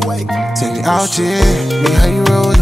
Take me out here, me high road.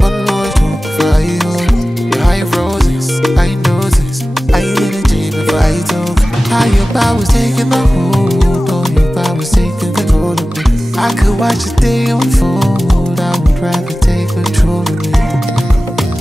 One more two before I hold. Me high roses, I know this. I dream before I talk. How your powers taking a hold, all your powers taking control of me. I could watch the day unfold. I would rather take control of me.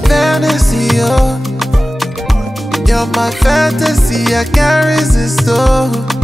Fantasy, oh. You're my fantasy, I can't resist, oh.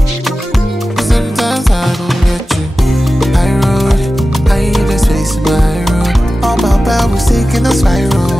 Taking a spiral.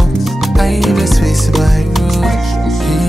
I need a space in my road.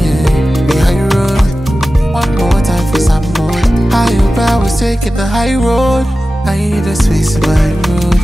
Yeah, me high road. One more time for some more. Higher bad was taking the high road. I need a space in my road.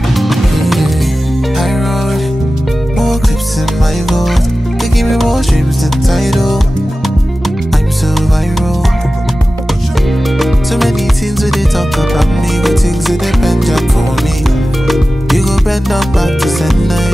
Yeah, high road. More clips in my vote. They give me more streams than title. I'm so viral. So many things where they talk about me, but things where they bend up for me. You go bend down back to sender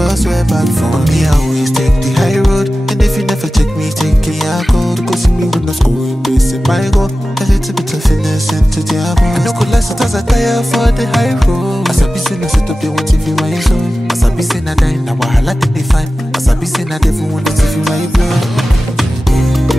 ever swear back for me. I always take the high road, and if you never check me, take me code. Go see me when I'm scoring base in my goal. A little bit of finesse into the album. I know could last sometimes I tire for the high road. As I be saying, I set up the one TV my zone. As I be saying, I die now, wahala then they find. As I be saying, I devil want to TV my blood.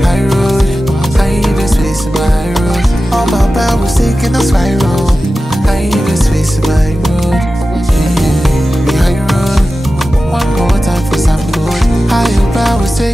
High road, I need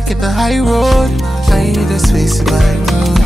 taking the high road. I need a space in my road.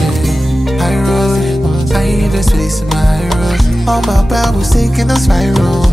Yeah, high road. I need a space in my road. All my was taking a spiral.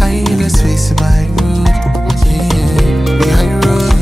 I need a space in my road. Yeah, the high road.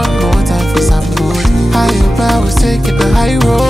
One more time for some good. Higher power was taking the high road.